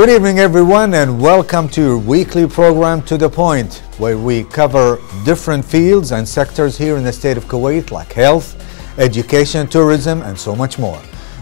Good evening, everyone, and welcome to your weekly program To The Point, where we cover different fields and sectors here in the state of Kuwait, like health, education, tourism, and so much more.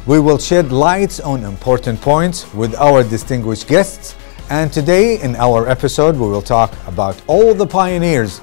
We will shed lights on important points with our distinguished guests. And today, in our episode, we will talk about all the pioneers.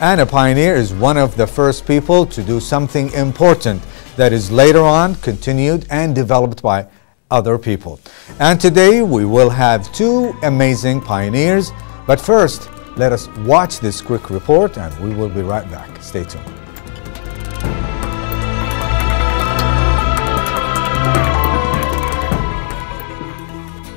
And a pioneer is one of the first people to do something important that is later on continued and developed by other people. And today we will have two amazing pioneers. But first, let us watch this quick report and we will be right back. Stay tuned.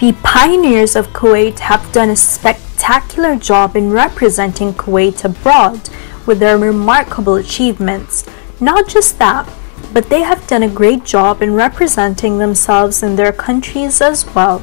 The pioneers of Kuwait have done a spectacular job in representing Kuwait abroad with their remarkable achievements. Not just that, but they have done a great job in representing themselves in their countries as well.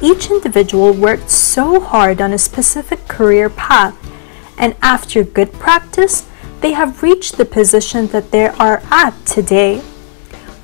Each individual worked so hard on a specific career path, and after good practice, they have reached the position that they are at today.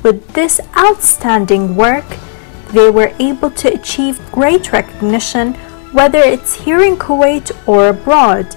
With this outstanding work, they were able to achieve great recognition, whether it's here in Kuwait or abroad.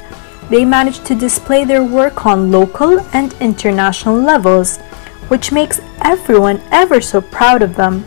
They managed to display their work on local and international levels which makes everyone ever so proud of them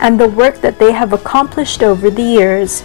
and the work that they have accomplished over the years.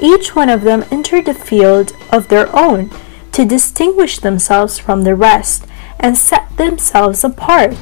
Each one of them entered a field of their own to distinguish themselves from the rest and set themselves apart.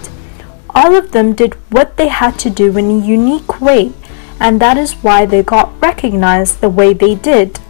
All of them did what they had to do in a unique way, and that is why they got recognized the way they did.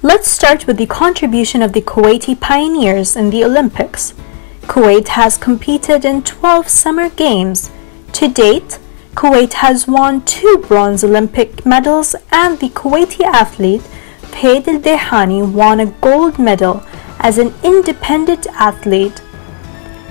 Let's start with the contribution of the Kuwaiti pioneers in the Olympics. Kuwait has competed in 12 Summer Games. To date, Kuwait has won two bronze Olympic medals and the Kuwaiti athlete Faid El Dehani won a gold medal as an independent athlete.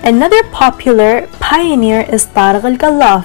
Another popular pioneer is Tariq Al.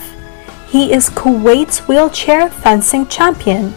He is Kuwait's wheelchair fencing champion.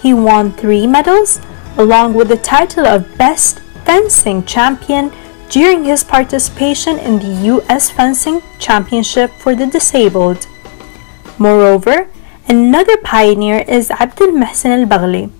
He won three medals along with the title of Best Fencing Champion during his participation in the U.S. Fencing Championship for the Disabled. Moreover, another pioneer is Abdul Mohsen Al Baghli.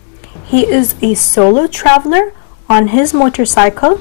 He is a solo traveler on his motorcycle.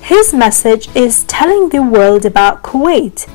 His message is telling the world about Kuwait.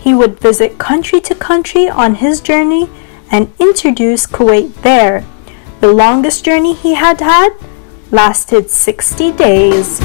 He would visit country to country on his journey and introduce Kuwait there. The longest journey he had had lasted 60 days.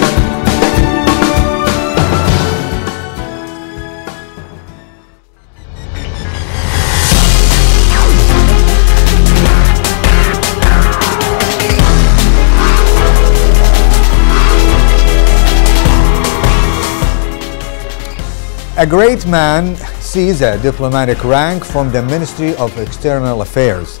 A great man sees a diplomatic rank from the Ministry of External Affairs.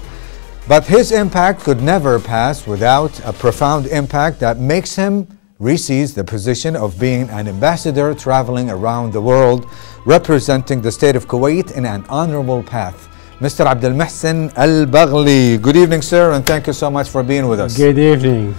But his impact could never pass without a profound impact that makes him reseize the position of being an ambassador traveling around the world representing the state of Kuwait in an honorable path. Mr. Abdel Mohsen Al Baghli. Good evening, sir, and thank you so much for being with us. Good evening.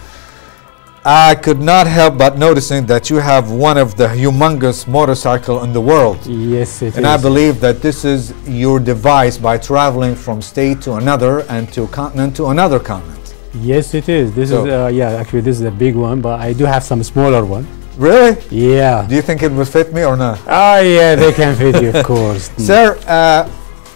I could not help but noticing that you have one of the humongous motorcycle in the world. Yes, it and is. I believe that this is your device by traveling from state to another and to continent to another continent. Yes, it is. This So- is, uh, yeah, actually, this is a big one, but I do have some smaller one. Really? Yeah. Do you think it would fit me or not? Oh, yeah, they can fit you, of course. Sir, uh,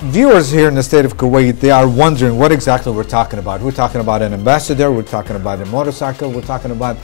viewers here in the state of Kuwait, they are wondering what exactly we're talking about. We're talking about an ambassador, we're talking about a motorcycle, we're talking about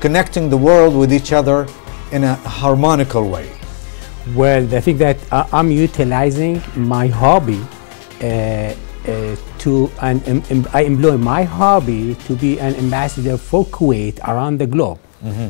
connecting the world with each other in a harmonical way. Well, I think that I- I'm utilizing my hobby uh, uh, to, and em- I employ my hobby to be an ambassador for Kuwait around the globe.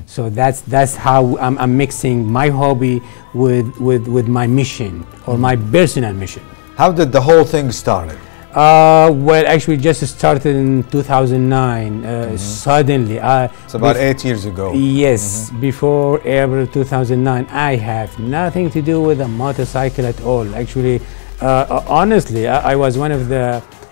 So that's that's how I'm, I'm mixing my hobby with, with, with my mission or my personal mission. How did the whole thing start? Uh, well, actually, just started in 2009. Uh, Suddenly, uh, It's about eight years ago. Yes, before April 2009, I have nothing to do with a motorcycle at all. Actually, uh, uh, honestly, I, I was one of the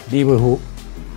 people who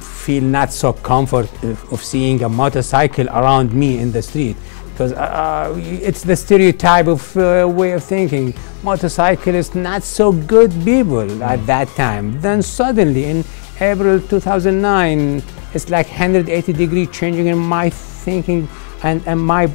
feel not so comfort of, of seeing a motorcycle around me in the street because uh, it's the stereotype of uh, way of thinking. Motorcyclists not so good people at that time. Then suddenly in April 2009, it's like 180 degree changing in my thinking and, and my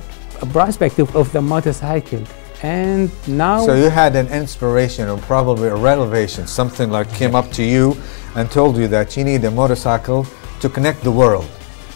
perspective of the motorcycle. And now, So you had an inspiration or probably a revelation, something like came up to you and told you that you need a motorcycle to connect the world.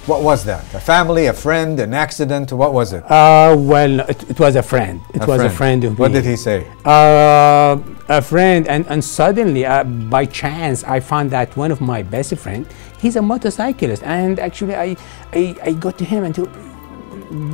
What was that? A family, a friend, an accident? What was it? uh, well, it, it was a friend. It was a friend of What me. did he say? uh, a friend and, and suddenly uh, by chance i found that one of my best friend he's a motorcyclist and actually i i, I go to him and to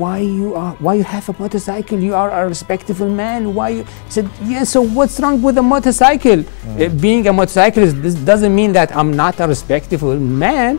why you are why you have a motorcycle you are a respectable man why you he said yeah so what's wrong with a motorcycle Uh, being a motorcyclist this doesn't mean that i'm not a respectable man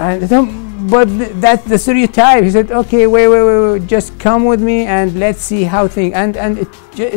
and but th- that's the stereotype. He said, "Okay, wait, wait, wait, wait, just come with me and let's see how things." And and it,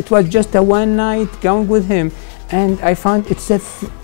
it was just a one night going with him, and I found it's a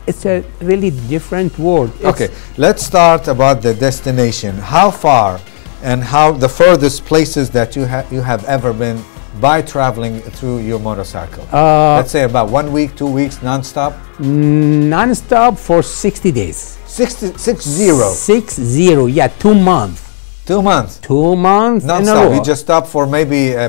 it's a really different world. It's- Okay, let's start about the destination. How far and how the furthest places that you, ha- you have ever been by traveling through your motorcycle? Uh, Let's say about one week, two weeks, non-stop? non-stop for 60 days. 60, six zero, Six zero, yeah, two months. two months. Two months in a Non-stop. You just stop for maybe a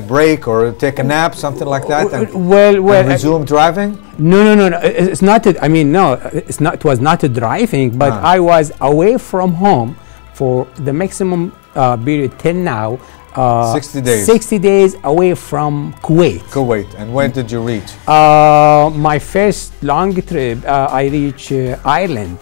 break or take a nap, something like that, and, well, well, and resume driving? No, no, no, no. It's not. A, I mean, no. It's not. It was not a driving, but Ah. I was away from home for the maximum uh, period till now. Uh, 60 days. 60 days away from Kuwait. Kuwait. And when did you reach? Uh, my first long trip, uh, I reached uh, Ireland.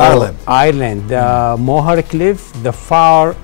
Ireland. Oh, Ireland. The Moher Cliff, the far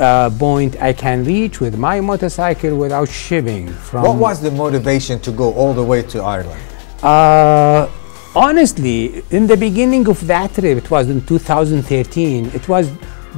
uh, point I can reach with my motorcycle without shipping. From What was the motivation to go all the way to Ireland? Uh, honestly, in the beginning of that trip, it was in 2013, it was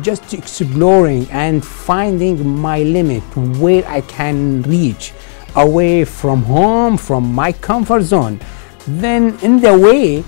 just exploring and finding my limit, where I can reach away from home, from my comfort zone. Then, in the way,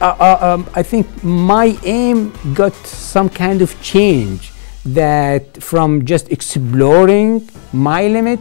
uh, uh, um, I think my aim got some kind of change that from just exploring my limit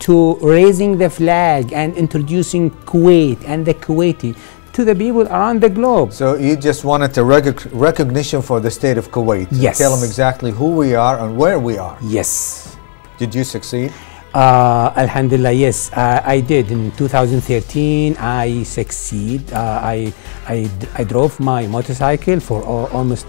to raising the flag and introducing Kuwait and the Kuwaiti to the people around the globe. So you just wanted a rec- recognition for the state of Kuwait. Yes. Tell them exactly who we are and where we are. Yes. Did you succeed? Uh, Alhamdulillah, yes, uh, I did. In 2013, I succeed. Uh, I, I, I drove my motorcycle for al- almost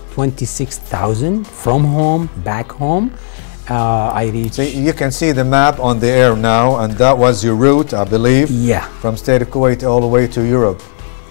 26,000 from home, back home. Uh, I reached. So you can see the map on the air now, and that was your route, I believe, Yeah, from state of Kuwait all the way to Europe,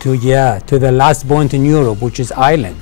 to yeah, to the last point in Europe, which is Ireland.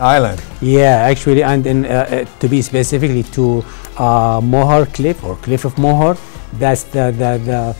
Ireland. Yeah, actually, and in, uh, uh, to be specifically to uh, Moher Cliff or Cliff of Moher, that's the the, the,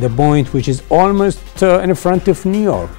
the point which is almost uh, in front of New York.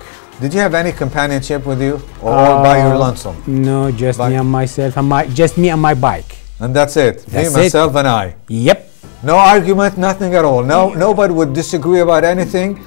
Did you have any companionship with you, or all by your Uh, lonesome? No, just Bike. me and myself and my just me and my bike. And that's it. That's Me, it. myself, and I. Yep. No argument, nothing at all. No, nobody would disagree about anything.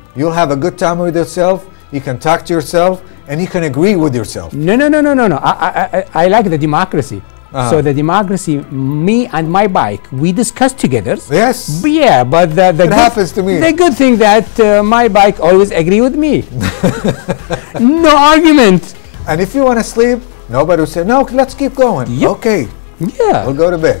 You'll have a good time with yourself. You can talk to yourself, and you can agree with yourself. No, no, no, no, no, no. I, I, I, I like the democracy. Uh-huh. So the democracy, me and my bike, we discuss together. Yes. B- Yeah, but the, the good, happens to me. The good thing that uh, my bike always agree with me. no argument. And if you want to sleep, nobody will say, "No, let's keep going." Yep. Okay, Yeah. we'll go to bed.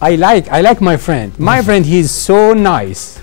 I like I like my friend. My friend, he's so nice.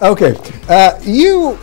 Okay, uh, you,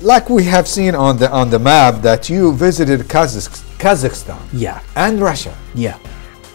like we have seen on the on the map, that you visited Kazakh- Kazakhstan Yeah, and Russia. yeah.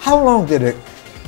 How long did it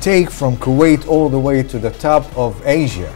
take from Kuwait all the way to the top of Asia?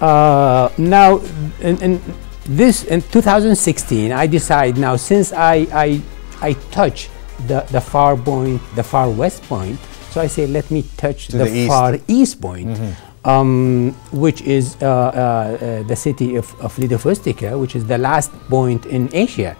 Uh, now, in, in this in 2016, I decide now since I I, I touch the, the far point, the far west point, so I say let me touch To the, the east. far east point, um, which is uh, uh, uh, the city of, of Vladivostok, which is the last point in Asia.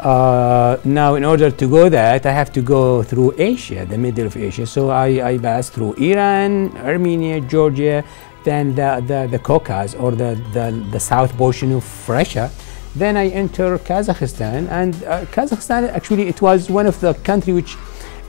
Uh, now, in order to go that, I have to go through Asia, the middle of Asia. So I, I pass through Iran, Armenia, Georgia, then the, the, the Caucasus or the, the, the south portion of Russia. Then I enter Kazakhstan, and uh, Kazakhstan actually it was one of the country which,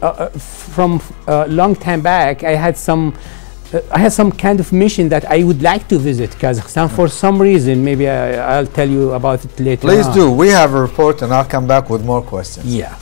uh, uh, from a long time back, I had some uh, I have some kind of mission that I would like to visit Kazakhstan for some reason. Maybe I, will tell you about it later. Please on. do. We have a report, and I'll come back with more questions. Yeah.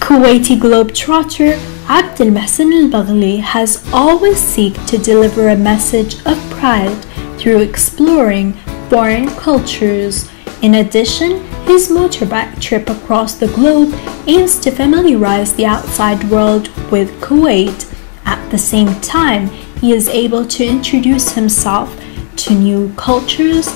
Kuwaiti globetrotter Abdel Mohsen al-Baghli has always sought to deliver a message of pride through exploring foreign cultures. In addition, his motorbike trip across the globe aims to familiarize the outside world with Kuwait. At the same time, he is able to introduce himself to new cultures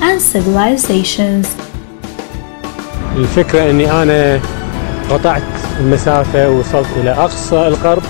and civilizations. الفكرة اني انا قطعت المسافة ووصلت الى اقصى الغرب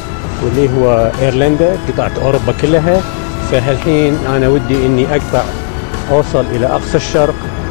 واللي هو ايرلندا قطعت اوروبا كلها فهالحين انا ودي اني اقطع اوصل الى اقصى الشرق آه،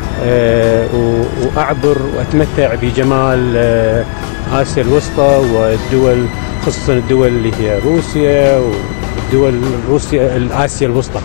واعبر واتمتع بجمال آه، اسيا الوسطى والدول خصوصا الدول اللي هي روسيا والدول روسيا اسيا الوسطى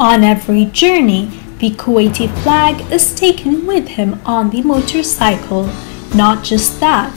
On every journey, the Kuwaiti flag is taken with him on the motorcycle. Not just that,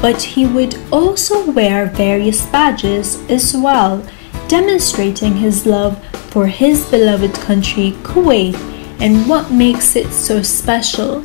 but he would also wear various badges as well, demonstrating his love for his beloved country, Kuwait, and what makes it so special,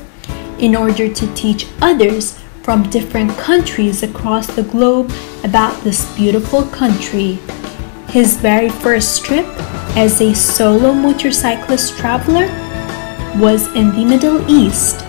in order to teach others from different countries across the globe about this beautiful country. His very first trip as a solo motorcyclist traveler was in the Middle East.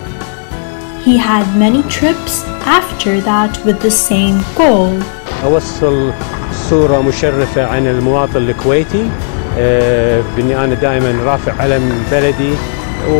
He had many trips after that with the same goal. أوصل صورة مشرفة عن المواطن الكويتي آه، باني انا دائما رافع علم بلدي و...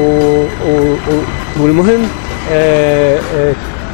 و... والمهم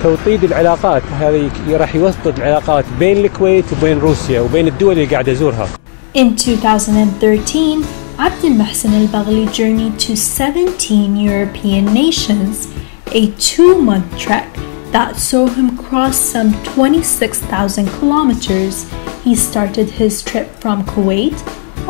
توطيد العلاقات هذه راح يوطد العلاقات بين الكويت وبين روسيا وبين الدول اللي قاعد ازورها. In 2013, Abdel Mohsen al-Baghli journeyed to 17 European nations, a two-month trek that saw him cross some 26,000 kilometers. He started his trip from Kuwait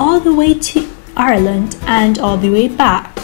all the way to Ireland and all the way back.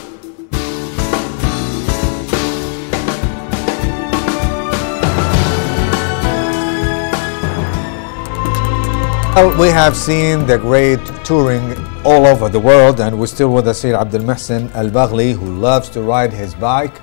Well, we have seen the great touring all over the world, and we're still with Asir Abdel Mohsen Al Baghli, who loves to ride his bike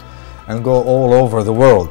and go all over the world.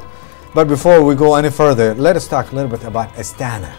But before we go any further, let us talk a little bit about Astana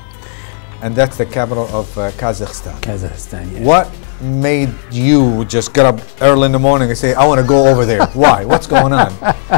and that's the capital of uh, Kazakhstan. Kazakhstan, yeah. What made you just get up early in the morning and say, I want to go over there? Why? What's going on?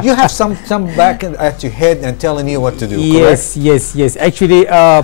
You have some, some back at your head and telling you what to do, Yes, correct? yes, yes. Actually, uh,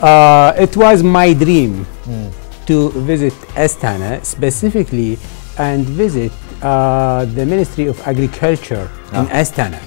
uh, it was my dream mm. to visit Astana specifically and visit uh, the Ministry of Agriculture in ah. Astana.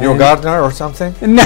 You're a gardener or something? No.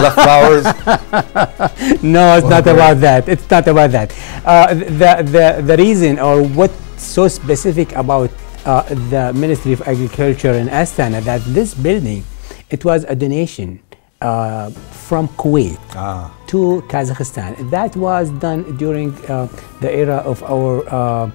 Love flowers? no, it's not about that. It's not about that. Uh, the, the, the reason or what's so specific about uh, the Ministry of Agriculture in Astana that this building, it was a donation uh, from Kuwait ah. to Kazakhstan. That was done during uh, the era of our uh,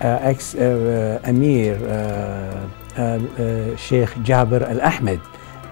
uh, ex-Emir, Sheikh Jabir Al-Ahmed.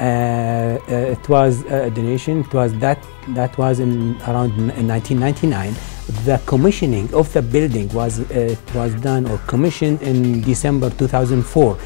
Uh, uh, it was a donation. It was that that was in around 1999. The commissioning of the building was uh, was done or commissioned in December 2004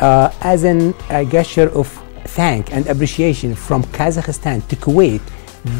as an, a gesture of thank and appreciation from Kazakhstan to Kuwait.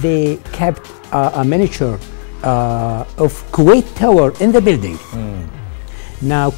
They kept a miniature uh, of Kuwait Tower in the building. Mm. Now,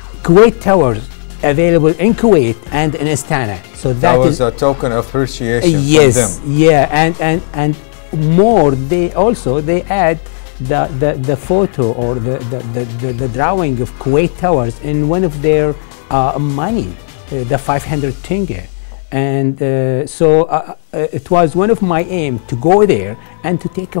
Kuwait Towers available in Kuwait and in Astana. So that, that was a token of appreciation yes, from them. Yeah, and, and, and more, they also, they add the, the, the photo or the, the, the, the, drawing of Kuwait Towers in one of their uh, money, uh, the 500 tenge. And uh, so uh, uh, it was one of my aim to go there and to take a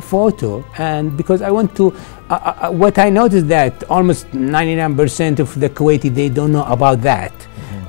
photo. And because I want to, uh, uh, what I noticed that almost 99% of the Kuwaiti, they don't know about that.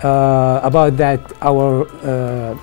Uh, about that, our uh,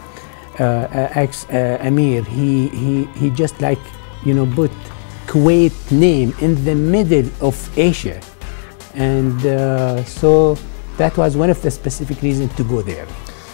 uh, ex Emir, he, he, he just like, you know, put Kuwait name in the middle of Asia. And so that was one of the specific reasons to go there.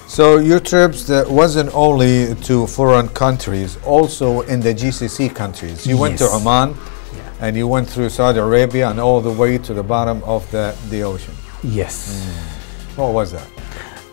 So your trips that wasn't only to foreign countries, also in the GCC countries. You went to Yes. Oman, and you went through Saudi Arabia and all the way to the bottom of the, the ocean. Yes. What was that?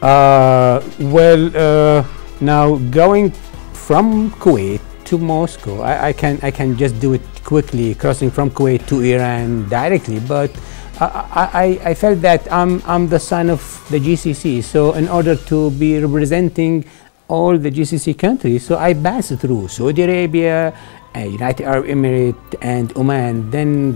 Uh, well, uh, now going from Kuwait to Moscow, I, I can I can just do it quickly, crossing from Kuwait to Iran directly. But I, I, I- felt that I'm I'm the son of the GCC, so in order to be representing all the GCC countries, so I passed through Saudi Arabia, uh, United Arab Emirates, and Oman, then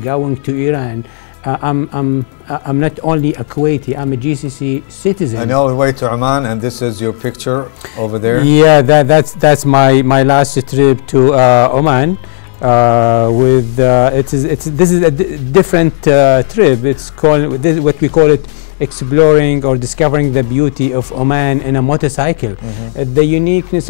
going to Iran. Uh, I'm, I'm, uh, I'm not only a Kuwaiti, I'm a GCC citizen. And all the way to Oman, and this is your picture over there. Yeah, that, that's that's my my last trip to uh, Oman. Uh, with uh, it is it's this is a different uh, trip. It's called this is what we call it exploring or discovering the beauty of Oman in a motorcycle. Uh, the uniqueness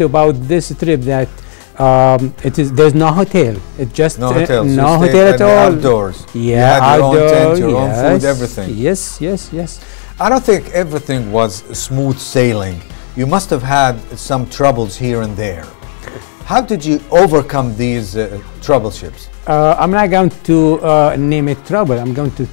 about this trip that um, it is there's no hotel. It just No uh, hotels. you no hotel at all. Outdoors. Yeah, you had your own tent, your own food, everything. Yes, yes, yes. I don't think everything was smooth sailing. You must have had some troubles here and there. How did you overcome these uh, troubleships? Uh, I'm not going to uh, name it trouble. I'm going to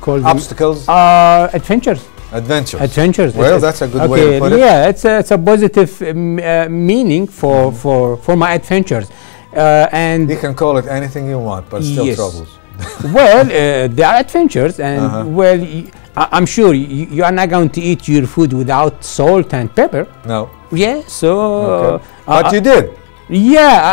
call them Obstacles, uh, adventures. adventures. Adventures. Well, It's- that's a good okay, way to put it. Yeah, it's a, it's a positive um, uh, meaning for, for, for my adventures. Uh, and You can call it anything you want, but still Yes. troubles. well, uh, they are adventures, and Uh-huh. well, y- I- I'm sure you, you are not going to eat your food without salt and pepper. No. Yeah, so. Okay. uh, But you did. Yeah,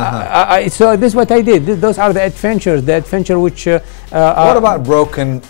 Uh-huh. I, I, so this is what I did. Th- those are the adventures. The adventure which. Uh, uh, What uh, about broken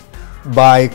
bike,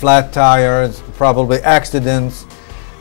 flat tires, probably accidents,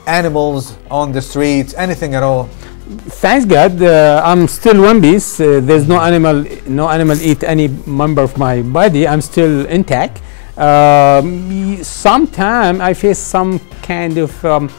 animals on the streets, anything at all? Thanks God, uh, I'm still one piece. Uh, there's no animal, no animal eat any member of my body. I'm still intact. Um, Sometimes I face some kind of um,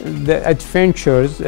the adventures uh,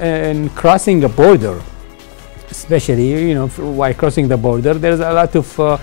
uh, in crossing a border, especially you know while crossing the border. There's a lot of uh,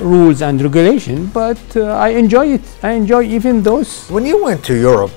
rules and regulation, but uh, I enjoy it. I enjoy even those. When you went to Europe,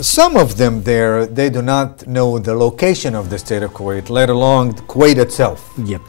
some of them there, they do not know the location of the state of Kuwait, let alone Kuwait itself. Yep.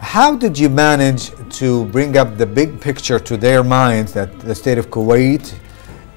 How did you manage to bring up the big picture to their minds that the state of Kuwait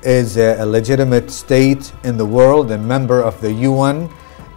is a, a legitimate state in the world and member of the UN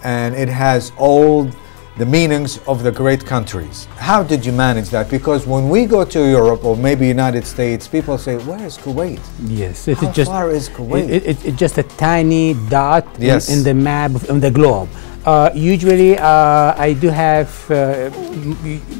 and it has all the meanings of the great countries? How did you manage that? Because when we go to Europe or maybe United States, people say, Where is Kuwait? Yes, it How just far is Kuwait? It, it, it's just a tiny dot in- Yes. in, the map of in the globe. Uh, usually, uh, I do have uh,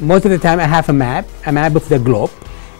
most of the time I have a map, a map of the globe,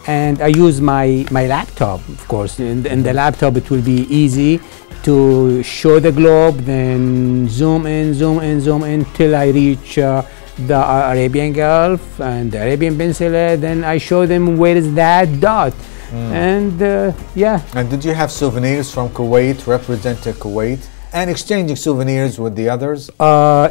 and I use my my laptop. Of course, in, the- in the laptop it will be easy to show the globe, then zoom in, zoom in, zoom in till I reach. Uh, the Arabian Gulf and the Arabian Peninsula, then I show them where is that dot, and uh, yeah, And did you have souvenirs from Kuwait representing Kuwait and exchanging souvenirs with the others? Uh,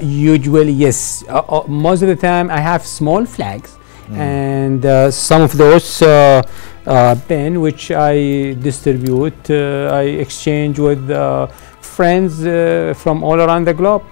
usually, yes. Uh, uh, most of the time, I have small flags, and uh, some of those uh, pen which I distribute, uh, I exchange with uh, friends uh, from all around the globe.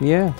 Yeah.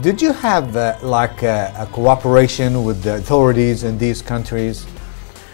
Did you have uh, like a, a cooperation with the authorities in these countries?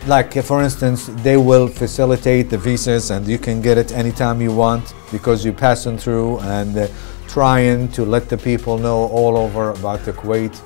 Like, uh, for instance, they will facilitate the visas and you can get it anytime you want because you're passing through and uh, trying to let the people know all over about the Kuwait.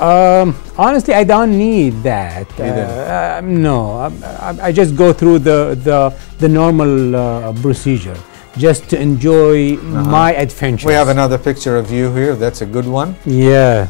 Um, honestly, I don't need that. Uh, um, no, I, I, I just go through the the, the normal uh, procedure just to enjoy my adventure. We have another picture of you here. That's a good one. Yeah.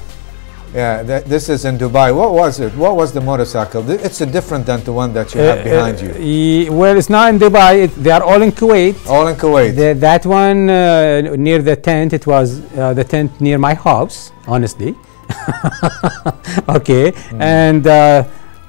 Yeah, this is in Dubai. What was it? What was the motorcycle? It's a different than the one that you have Uh, behind uh, you. well, it's not in Dubai. It, they are all in Kuwait. All in Kuwait. The, that one uh, near the tent, it was uh, the tent near my house, honestly. okay, and uh,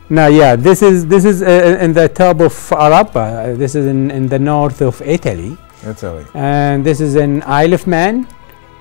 now yeah, this is this is uh, in the top of Araba. Uh, this is in, in the north of Italy, Italy. and this is an Isle of Man.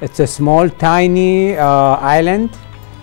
It's a small, tiny uh, island.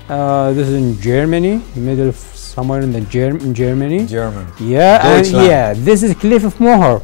Uh, this is in Germany, middle of somewhere in the Germ- in Germany. German. Yeah, and yeah, this is Cliff of Moher.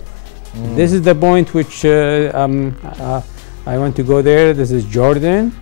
This is the point which uh, um, uh, I want to go there. This is Jordan.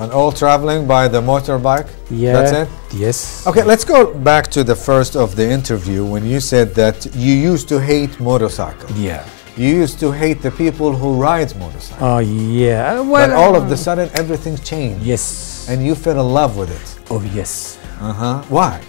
And all traveling by the motorbike? Yeah. That's it? Yes. Okay, let's go back to the first of the interview when you said that you used to hate motorcycles. Yeah. You used to hate the people who ride motorcycles. Oh, uh, yeah. Well, but all of the um, sudden, everything changed. Yes. And you fell in love with it. Oh, yes. Uh-huh. Why?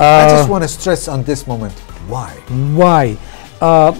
Uh, I just want to stress on this moment, why? Why? Uh,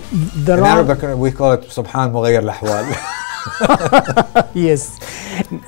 In Arabic, we call it Subhan Mughayr Lahwal. yes.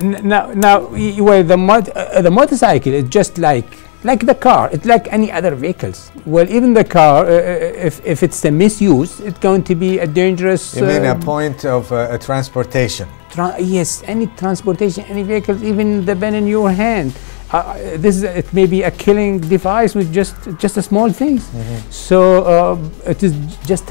Now, now, well, the mot- uh, the motorcycle is just like like the car. It's like any other vehicles. Well, even the car, uh, uh, if if it's a misuse, it's going to be a dangerous. you mean a uh, point of uh, a transportation? tra- yes, any transportation, any vehicles, even the pen in your hand. Uh, this is it may be a killing device with just just a small things. So uh, it is just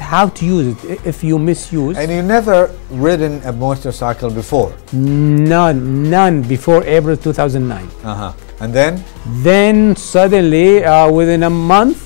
how to use it. If you misuse, And you never ridden a motorcycle before? none, none before April 2009. Uh huh. And then? Then suddenly, uh, within a month,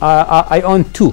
uh, I I owned two.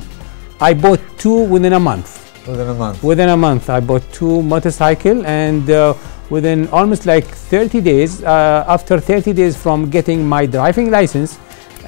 I bought two within a month. Within a month. Within a month, I bought two motorcycle, and uh, within almost like 30 days, uh, after 30 days from getting my driving license,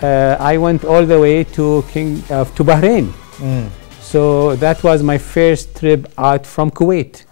uh, I went all the way to King uh, to Bahrain. Mm. So that was my first trip out from Kuwait.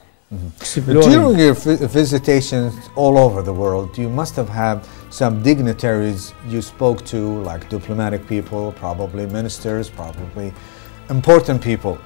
Exploring. During your vi- visitations all over the world, you must have had some dignitaries you spoke to, like diplomatic people, probably ministers, probably important people.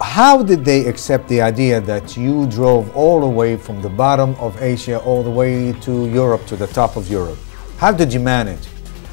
How did they accept the idea that you drove all the way from the bottom of Asia all the way to Europe, to the top of Europe? How did you manage?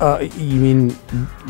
Uh, you mean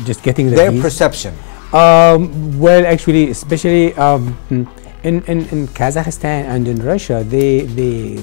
just getting the Their visa? perception. Um, well, actually, especially um, in, in, in Kazakhstan and in Russia, they they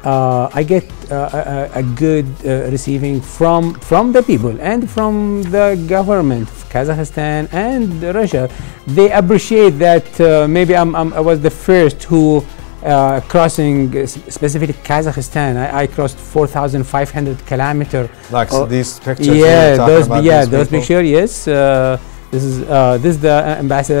uh, I get uh, a, a good uh, receiving from from the people and from the government of Kazakhstan and Russia. They appreciate that uh, maybe I'm, I'm, I was the first who. Uh, crossing specifically Kazakhstan, I, I crossed 4,500 kilometer Like Oh, these pictures yeah, those yeah those pictures. Yes, uh, this is uh, this is the ambassador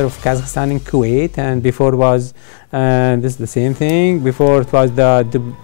of Kazakhstan in Kuwait, and before was uh, this is the same thing. Before it was the,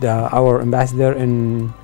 the, our ambassador in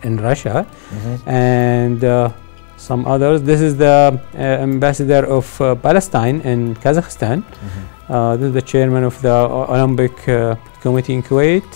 in Russia, Mhm. and uh, some others. This is the uh, ambassador of uh, Palestine in Kazakhstan. Mhm. Uh, this is the chairman of the O- Olympic uh, Committee in Kuwait,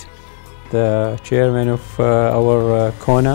the chairman of uh, our uh, KUNA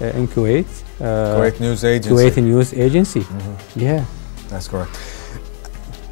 uh, in Kuwait. Uh, Kuwait News Agency. Kuwait News Agency. Mhm. Yeah. That's correct.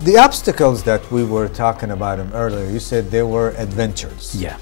The obstacles that we were talking about them earlier, you said they were adventures. Yeah.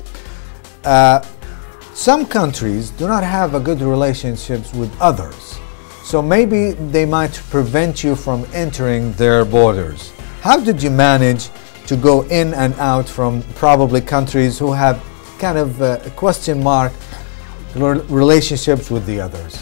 Uh, some countries do not have a good relationships with others, so maybe they might prevent you from entering their borders. How did you manage to go in and out from probably countries who have kind of uh, a question mark relationships with the others?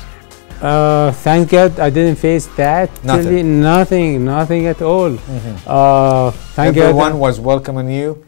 Uh, thank God I didn't face that. Nothing. Nothing, nothing at all. Uh, thank Everyone God. was welcoming you.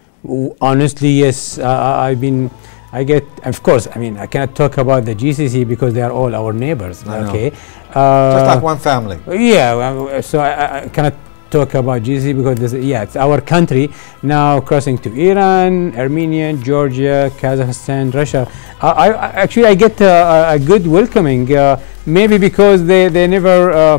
Honestly, yes. Uh, I've been. I get, of course. I mean, I cannot talk about the GCC because they are all our neighbors. I okay. Just Uh, like one family. Yeah, so I, I- I cannot talk about GCC because this, yeah, it's our country now crossing to Iran, Armenia, Georgia, Kazakhstan, Russia. I, I actually I get uh, a, a good welcoming, uh, maybe because they they never. Uh,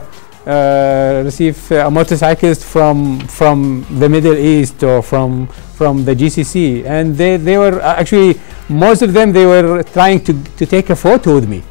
uh, receive a motorcyclist from from the Middle East or from from the GCC, and they they were uh, actually most of them they were trying to to take a photo with me.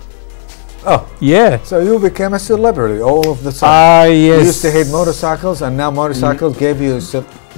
Oh, Yeah. so you became a celebrity all of the time. Ah yes. You used to hate motorcycles, and now motorcycles gave you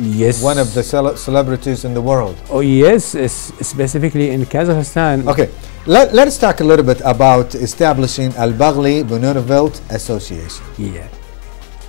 Yes. one of the cele- celebrities in the world. Oh yes, es- specifically in Kazakhstan. Okay, Let, let us talk a little bit about establishing Al Baghli Benevolent Association. Yeah.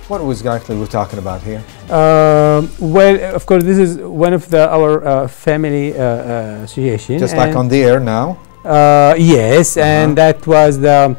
What was exactly we're talking about here? Um, well, of course, this is one of the our uh, family uh, uh, association. Just like on the air now. Uh, yes, and Uh-huh. that was the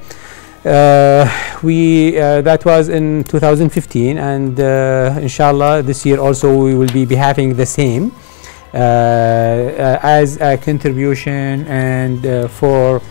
uh, we uh, that was in 2015, and uh, inshallah this year also we will be, be having the same uh, uh, as a contribution and uh, for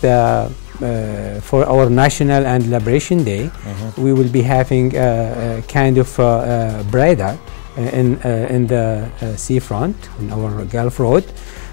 the uh, for our National and Liberation Day, we will be having a, a kind of uh, uh, in uh, in the uh, seafront in our Gulf Road.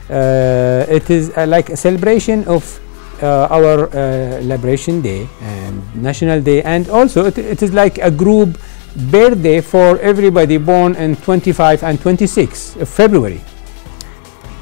Uh, it is uh, like a celebration of uh, our Liberation Day and National Day, and also it, it is like a group birthday for everybody born in 25 and 26 of February.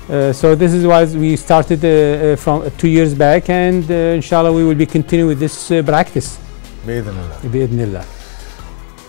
Uh, so this is why we started uh, from two years back and uh, inshallah we will be continuing with this uh, practice. Bi'idhnillah. Bi'idhnillah.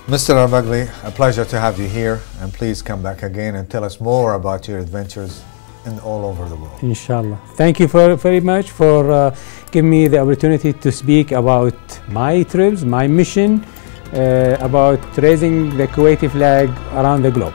Mr. Al Baghli, a pleasure to have you here and please come back again and tell us more about your adventures in all over the world. Inshallah. Thank you for, very much for uh, giving me the opportunity to speak about my trips, my mission, uh, about raising the Kuwaiti flag around the globe.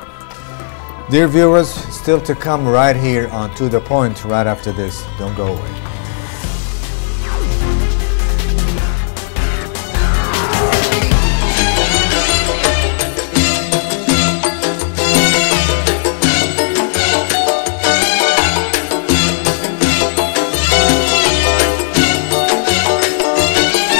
Dear viewers, still to come right here on To The Point right after this. Don't go away.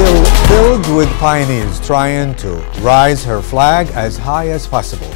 Still filled with pioneers trying to rise her flag as high as possible.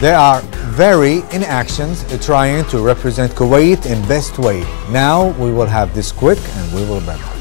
There are very in actions trying to represent Kuwait in best way. Now we will have this quick and we will be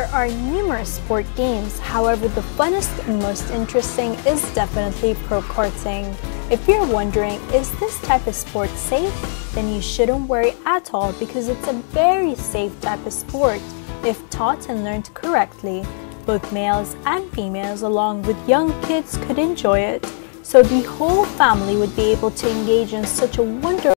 are numerous sport games, however, the funnest and most interesting is definitely pro karting. If you're wondering, is this type of sport safe? Then you shouldn't worry at all because it's a very safe type of sport if taught and learned correctly. Both males and females, along with young kids, could enjoy it. So the whole family would be able to engage in such a wonderful